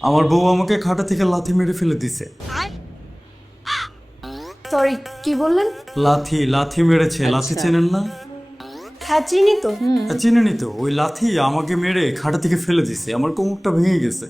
আমার বউ আমাকে খাটা থেকে লাথি মেরে ফেলে দিছে। সরি কি বললেন? লাথি লাথি মেরেছে লাথি চেনেন না? হ্যাঁ চিনি তো। হ্যাঁ, চিনেনি তো। ওই লাথি আমাকে মেরে খাটা থেকে ফেলে দিছে। আমার কোমরটা ভেঙে গেছে।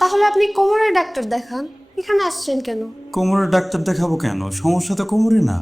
তাহলে আপনি কোমরের ডাক্তার দেখান। এখানে আসছেন কেন? কোমরের ডাক্তার দেখাবো কেন? সমস্যা তো কোমরে না।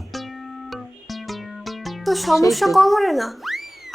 তো সমস্যা কোমরে না।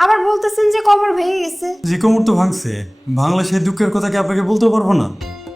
আবার বলতেছেন যে কোমর ভেঙে গেছে। যে কোমর তো ভাঙছে। ভাঙলে সেই দুঃখের কথা কি আপনাকে বলতে পারব না?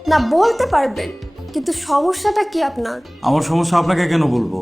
না বলতে পারবেন কিন্তু সমস্যাটা কি আপনার? আমার সমস্যা আপনাকে কেন বলব?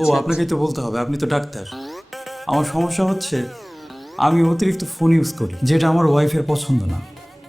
ও আপনাকেই তো বলতে হবে আপনি তো ডাক্তার। আমার সমস্যা হচ্ছে আমি অতিরিক্ত ফোন ইউজ করি যেটা আমার ওয়াইফের পছন্দ না।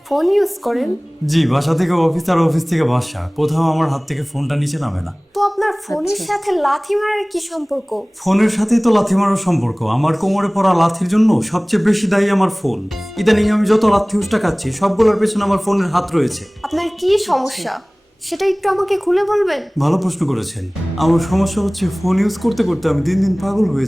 ফোন ইউজ করেন? জি বাসা থেকে অফিস আর অফিস থেকে বাসা কোথাও আমার হাত থেকে ফোনটা নিচে নামে না। তো ফোনের সাথে লাথি মারার কি সম্পর্ক? ফোনের সাথেই তো লাথি মারার সম্পর্ক। আমার কোমরে পড়া লাথির জন্য সবচেয়ে বেশি দায়ী আমার ফোন। ইদানিং আমি যত লাথি উষ্টা খাচ্ছি সবগুলোর পেছনে আমার ফোনের হাত রয়েছে। আপনার কি সমস্যা? সেটা একটু আমাকে খুলে বলবেন? ভালো প্রশ্ন করেছেন। আমার সমস্যা হচ্ছে ফোন ইউজ করতে করতে আমি দিন দিন পাগল হয়ে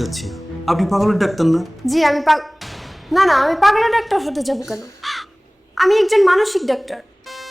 যাচ্ছি। আপনি পাগলের ডাক্তার না? জি আমি পাগ না না আমি পাগলের ডাক্তার হতে যাব কেন? আমি একজন মানসিক ডাক্তার।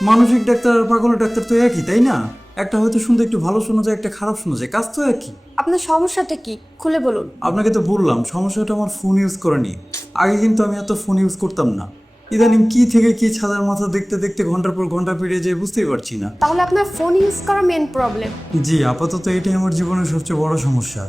মানসিক ডাক্তার আর পাগলের ডাক্তার তো একই তাই না? একটা হয়তো শুনতে একটু ভালো শোনা যায় একটা খারাপ শোনা যায়। কাজ তো একই। আপনার সমস্যাটা কি? খুলে বলুন। আপনাকে তো বললাম সমস্যাটা আমার ফোন ইউজ করে নিয়ে। আগে কিন্তু আমি এত ফোন ইউজ করতাম না। ইদানিং কি থেকে কি ছাদার মাথা দেখতে দেখতে ঘণ্টার পর ঘণ্টা পেরিয়ে যেয়ে বুঝতেই পারছি না। তাহলে আপনার ফোন ইউজ করা মেন প্রবলেম জি আপাতত এটাই আমার জীবনের সবচেয়ে বড় সমস্যা।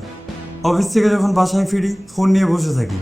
অফিস থেকে যখন বাসায় ফিরি ফোন নিয়ে বসে থাকি।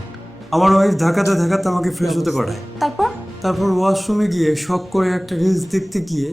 আমার ওয়াইফ ধাক্কাতে ধাক্কাতে আমাকে ফ্রেশ হতে পাঠায়। তারপর? তারপর ওয়াশরুমে গিয়ে শখ করে একটা রিলস দেখতে গিয়ে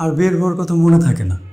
আর বের হওয়ার কথা মনে থাকে না।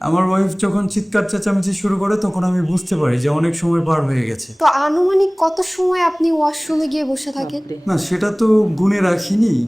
আমার ওয়াইফ যখন চিৎকার চেঁচামেচি শুরু করে তখন আমি বুঝতে পারি যে অনেক সময় পার হয়ে গেছে। তো আনুমানিক কত সময় আপনি ওয়াশরুমে গিয়ে বসে থাকেন? না সেটা তো গুনে রাখিনি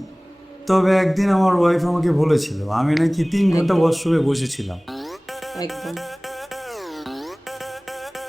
তবে একদিন আমার ওয়াইফ আমাকে বলেছিল আমি নাকি তিন ঘণ্টা ওয়াশরুমে বসেছিলাম। একদম।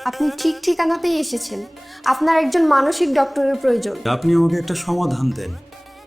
আপনি ঠিক ঠিকানাতেই এসেছেন। আপনার একজন মানসিক ডক্টরের প্রয়োজন। আপনি আমাকে একটা সমাধান দেন।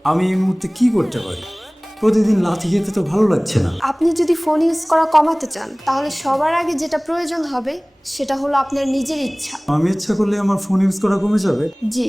আমি এই মুহূর্তে কি করতে পারি? প্রতিদিন লাথি খেতে তো ভালো লাগছে না। আপনি যদি ফোন ইউজ করা কমাতে চান তাহলে সবার আগে যেটা প্রয়োজন হবে সেটা হলো আপনার নিজের ইচ্ছা। আমি ইচ্ছা করলে আমার ফোন ইউজ করা কমে যাবে? জি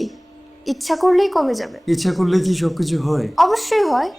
ইচ্ছা করলেই কমে যাবে। ইচ্ছা করলে কি সবকিছু হয়? অবশ্যই হয়।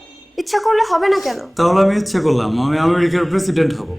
ইচ্ছা করলে হবে না কেন? তাহলে আমি ইচ্ছে করলাম আমি আমেরিকার প্রেসিডেন্ট হব।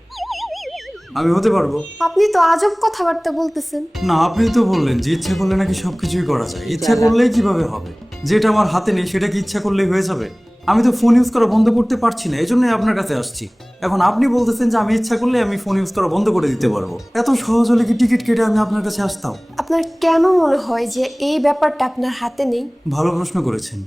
আমি হতে পারব। আপনি তো আজব কথাবার্তা বলতেছেন। না আপনি তো বললেন যে ইচ্ছে করলে নাকি সবকিছুই করা যায়। ইচ্ছা করলেই কীভাবে হবে? যেটা আমার হাতে নেই সেটা কি ইচ্ছা করলেই হয়ে যাবে? আমি তো ফোন ইউজ করা বন্ধ করতে পারছি না এই জন্যই আপনার কাছে আসছি। এখন আপনি বলতেছেন যে আমি ইচ্ছা করলে আমি ফোন ইউজ করা বন্ধ করে দিতে পারব। এত সহজ হলে কি টিকিট কেটে আমি আপনার কাছে আসতাম? আপনার কেন মনে হয় যে এই ব্যাপারটা আপনার হাতে নেই? ভালো প্রশ্ন করেছেন।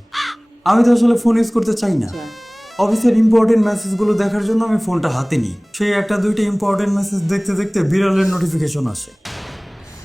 আমি তো আসলে ফোন ইউজ করতে চাই না। অফিসের ইম্পর্টেন্ট মেসেজগুলো দেখার জন্য আমি ফোনটা হাতে নিই। সেই একটা দুইটা ইম্পর্টেন্ট মেসেজ দেখতে দেখতে বিড়ালের নোটিফিকেশন আসে।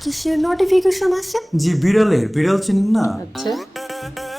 কিসের নোটিফিকেশন আসে? জি বিড়ালের। বিড়াল চিনেন না? আচ্ছা।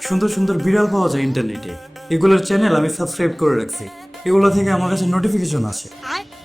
সুন্দর সুন্দর বিড়াল পাওয়া যায় ইন্টারনেটে এগুলোর চ্যানেল আমি সাবস্ক্রাইব করে রাখছি। এগুলো থেকে আমার কাছে নোটিফিকেশন আসে।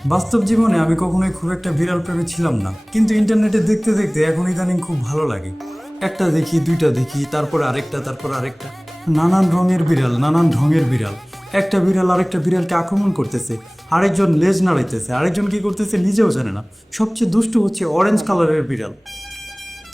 বাস্তব জীবনে আমি কখনোই খুব একটা বিড়াল প্রেমী ছিলাম না। কিন্তু ইন্টারনেটে দেখতে দেখতে এখন ইদানিং খুব ভালো লাগে। একটা দেখি, দুইটা দেখি, তারপর আরেকটা তারপর আরেকটা। নানান রঙের বিড়াল নানান ঢঙের বিড়াল একটা বিড়াল আরেকটা বিড়ালকে আক্রমণ করতেছে। আরেকজন লেজ নাড়াইতেছে। আরেকজন কি করতেছে নিজেও জানে না। সবচেয়ে দুষ্টু হচ্ছে অরেঞ্জ কালারের বিড়াল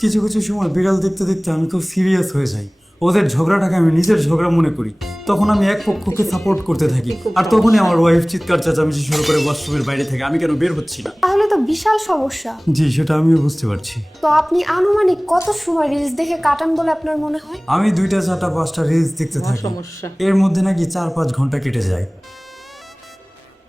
কিছু কিছু সময় বিড়াল দেখতে দেখতে আমি খুব সিরিয়াস হয়ে যাই। ওদের ঝগড়াটাকে আমি নিজের ঝগড়া মনে করি। তখন আমি এক পক্ষকে সাপোর্ট করতে থাকি। আর তখনই আমার ওয়াইফ চিৎকার চেঁচামেচি শুরু করে ওয়াশরুমের বাইরে থেকে। আমি কেন বের হচ্ছি না? তাহলে তো বিশাল সমস্যা। জি সেটা আমিও বুঝতে পারছি। তো আপনি আনুমানিক কত সময় রিলস দেখে কাটান বলে আপনার মনে হয়? আমি দুইটা চারটা পাঁচটা রিলস দেখতে থাকি। সমস্যা। এর মধ্যে নাকি চার পাঁচ ঘণ্টা কেটে যায়।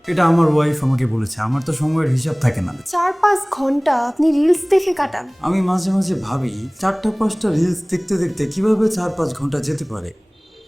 এটা আমার ওয়াইফ আমাকে বলেছে। আমার তো সময়ের হিসাব থাকে না। চার পাঁচ ঘণ্টা আপনি রিলস দেখে কাটান। আমি মাঝে মাঝে ভাবি চারটা পাঁচটা রিলস দেখতে দেখতে কীভাবে চার পাঁচ ঘণ্টা যেতে পারে?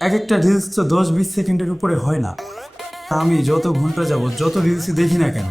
এক একটা রিলস তো দশ বিশ সেকেন্ডের উপরে হয় না। আমি যত ঘণ্টা যাব, যত রিলসই দেখি না কেন,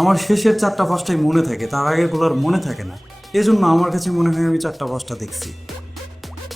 আমার শেষের চারটা পাঁচটাই মনে থাকে, তার আগেগুলোর মনে থাকে না। এজন্য আমার কাছে মনে হয় আমি চারটা পাঁচটা দেখছি।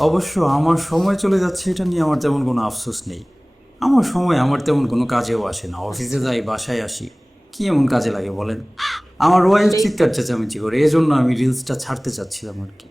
অবশ্য আমার সময় চলে যাচ্ছে, এটা নিয়ে আমার তেমন কোনো আফসোস নেই। আমার সময় আমার তেমন কোনো কাজেও আসে না, অফিসে যাই, বাসায় আসি, কি এমন কাজে লাগে বলেন? আমার ওয়াইফ চিৎকার চেঁচামেচি করে, এজন্য আমি রিলসটা ছাড়তে চাচ্ছিলাম আর কি।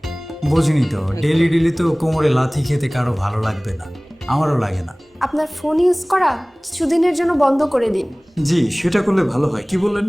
বুঝিনি তো ডেলি ডেলি তো কোমরে লাথি খেতে কারও ভালো লাগবে না। আমারও লাগে না। আপনার ফোন ইউজ করা কিছুদিনের জন্য বন্ধ করে দিন। জি সেটা করলে ভালো হয়। কি বললেন?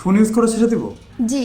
ফোন ইউজ করা ছেড়ে দেবো? জি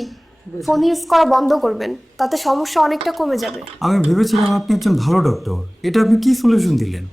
ফোন ইউজ করা বন্ধ করবেন তাতে সমস্যা অনেকটা কমে যাবে। আমি ভেবেছিলাম আপনি একজন ভালো ডক্টর এটা আপনি কি সলিউশন দিলেন?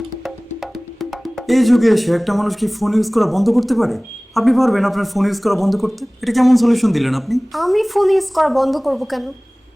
এই যুগে এসে একটা মানুষ কি ফোন ইউজ করা বন্ধ করতে পারে? আপনি পারবেন আপনার ফোন ইউজ করা বন্ধ করতে? এটা কেমন সলিউশন দিলেন আপনি? আমি ফোন ইউজ করা বন্ধ করব কেন?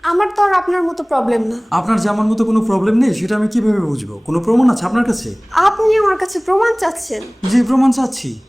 আমার তো আর আপনার মতো প্রবলেম না। আপনার যেমন মতো কোনো প্রবলেম নেই সেটা আমি কীভাবে বুঝব? কোনো প্রমাণ আছে আপনার কাছে? আপনি আমার কাছে প্রমাণ চাচ্ছেন। যে প্রমাণ চাচ্ছি।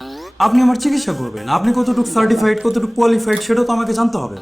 আপনি আমার চিকিৎসা করবেন। আপনি কতটুকু সার্টিফাইড কতটুকু কোয়ালিফাইড সেটা তো আমাকে জানতে হবে।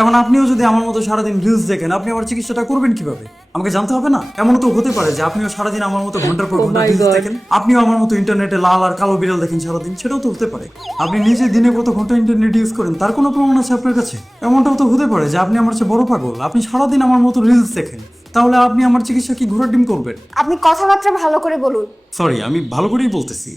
এখন আপনিও যদি আমার মতো সারাদিন রিলস দেখেন আপনি আমার চিকিৎসাটা করবেন কীভাবে? আমাকে জানতে হবে না? এমন তো হতে পারে যে আপনিও সারাদিন আমার মতো ঘণ্টার পর ঘণ্টা রিলস দেখেন আপনিও আমার মতো ইন্টারনেটে লাল আর কালো বিড়াল দেখেন সারাদিন সেটাও তো হতে পারে। আপনি নিজে দিনে কত ঘণ্টা ইন্টারনেট ইউজ করেন তার কোনো প্রমাণ আছে আপনার কাছে? এমনটাও তো হতে পারে যে আপনি আমার চেয়ে বড় পাগল আপনি সারাদিন আমার মতো রিলস দেখেন। তাহলে আপনি আমার চিকিৎসা কি ঘোরার ডিম করবেন? আপনি কথাবার্তা ভালো করে বলুন। সরি আমি ভালো করেই বলতেছি।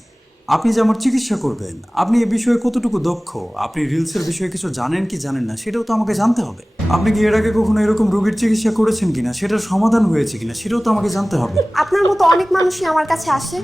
আপনি যে আমার চিকিৎসা করবেন আপনি এ বিষয়ে কতটুকু দক্ষ? আপনি রিলসের বিষয়ে কিছু জানেন কি জানেন না সেটাও তো আমাকে জানতে হবে। আপনি কি এর আগে কখনো এরকম রোগীর চিকিৎসা করেছেন কিনা সেটার সমাধান হয়েছে কিনা সেটাও তো আমাকে জানতে হবে। আপনার মতো অনেক মানুষই আমার কাছে আসে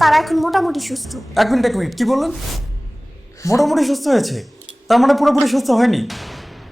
তারা এখন মোটামুটি সুস্থ। এক মিনিট এক মিনিট কি বললেন? মোটামুটি সুস্থ হয়েছে? তার মানে পুরোপুরি সুস্থ হয়নি?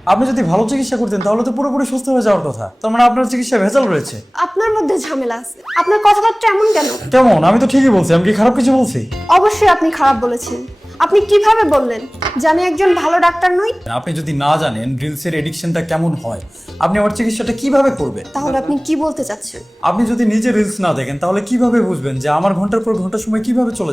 আপনি যদি ভালো চিকিৎসা করতেন তাহলে তো পুরোপুরি সুস্থ হয়ে যাওয়ার কথা। তার মানে আপনার চিকিৎসা ভেজাল রয়েছে। আপনার মধ্যে ঝামেলা আছে। আপনার কথাবার্তা এমন কেন? কেমন? আমি তো ঠিকই বলছি আমি কি খারাপ কিছু বলছি? অবশ্যই আপনি খারাপ বলেছেন। আপনি কীভাবে বললেন? যে আমি একজন ভালো ডাক্তার নই? আপনি যদি না জানেন রিলসের এডিকশনটা কেমন হয় আপনি আমার চিকিৎসাটা কীভাবে করবেন? তাহলে আপনি কি বলতে চাচ্ছেন? আপনি যদি নিজে রিলস না দেখেন তাহলে কীভাবে বুঝবেন যে আমার ঘণ্টার পর ঘণ্টা সময় কীভাবে চলে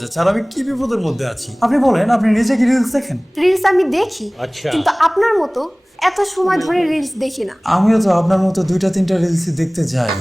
যাচ্ছে? আর আমি কি বিপদের মধ্যে আছি? আপনি বলেন আপনি নিজে কি রিলস দেখেন? রিলস আমি দেখি কিন্তু আপনার মতো এত সময় ধরে রিলস দেখি না। আমিও তো আপনার মতো দুইটা তিনটা রিলসই দেখতে যাই।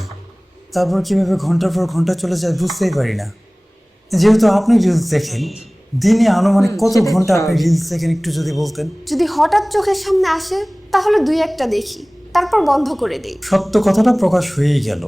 তারপর কীভাবে ঘণ্টার পর ঘণ্টা চলে যায় বুঝতেই পারি না। যেহেতু আপনি রিলস দেখেন দিনে আনুমানিক কত ঘণ্টা আপনি রিলস দেখেন একটু যদি বলতেন? যদি হঠাৎ চোখের সামনে আসে তাহলে দুই একটা দেখি তারপর বন্ধ করে দেই। সত্য কথাটা প্রকাশ হয়েই গেল।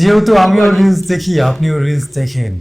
যেহেতু আমিও রিলস দেখি আপনিও রিলস দেখেন।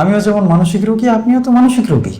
আমিও যেমন মানসিক রোগী আপনিও তো মানসিক রোগী।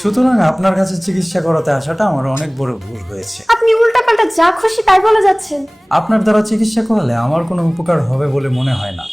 সুতরাং আপনার কাছে চিকিৎসা করাতে আসাটা আমার অনেক বড় ভুল হয়েছে। আপনি উল্টাপাল্টা যা খুশি তাই বলে যাচ্ছেন। আপনার দ্বারা চিকিৎসা করালে আমার কোনো উপকার হবে বলে মনে হয় না।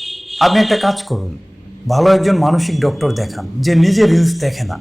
আপনি একটা কাজ করুন ভালো একজন মানসিক ডক্টর দেখান যে নিজে রিলস দেখে না।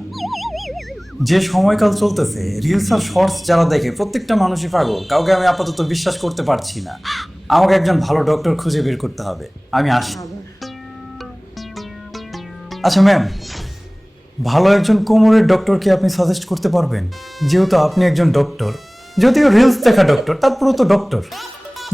যে সময়কাল চলতেছে রিলস আর শর্টস যারা দেখে প্রত্যেকটা মানুষই পাগল কাউকে আমি আপাতত বিশ্বাস করতে পারছি না। আমাকে একজন ভালো ডক্টর খুঁজে বের করতে হবে আমি আসি। আচ্ছা ম্যাম ভালো একজন কোমরের ডক্টরকে আপনি সাজেস্ট করতে পারবেন। যেহেতু আপনি একজন ডক্টর যদিও রিলস দেখা ডক্টর তারপরেও তো ডক্টর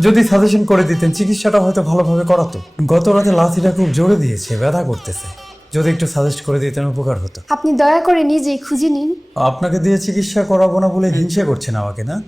যদি সাজেশন করে দিতেন চিকিৎসাটা হয়তো ভালোভাবে করাতো। গত রাতে লাথিটা খুব জোরে দিয়েছে ব্যথা করতেছে। যদি একটু সাজেস্ট করে দিতেন উপকার হতো। আপনি দয়া করে নিজেই খুঁজে নিন। আপনাকে দিয়ে চিকিৎসা করাবো না বলে হিংসা করছেন আমাকে না?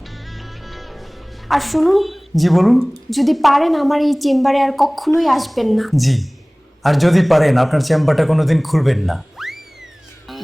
আর শুনুন। জি বলুন। যদি পারেন আমার এই চেম্বারে আর কখনোই আসবেন না। জি। আর যদি পারেন আপনার চেম্বারটা কোনোদিন খুলবেন না।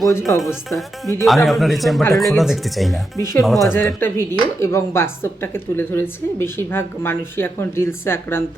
বোঝা অবস্থা। ভিডিওটা আমি আপনার এই চেম্বারটা ভালো খোলা লেগেছে। দেখতে চাই না। ভীষণ মজার একটা ভিডিও এবং বাস্তবটাকে তুলে ধরেছে। বেশিরভাগ মানুষই এখন রিলসে আক্রান্ত।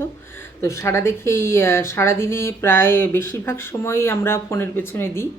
তো সারা দেখেই সারাদিনে প্রায় বেশিরভাগ সময়ই আমরা ফোনের পেছনে দিই।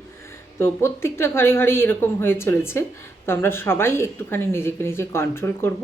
তো প্রত্যেকটা ঘরে ঘরেই এরকম হয়ে চলেছে। তো আমরা সবাই একটুখানি নিজেকে নিজে কন্ট্রোল করব।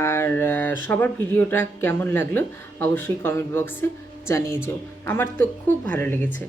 আর সবার ভিডিওটা কেমন লাগল অবশ্যই কমেন্ট বক্সে জানিয়ে যাও। আমার তো খুব ভালো লেগেছে।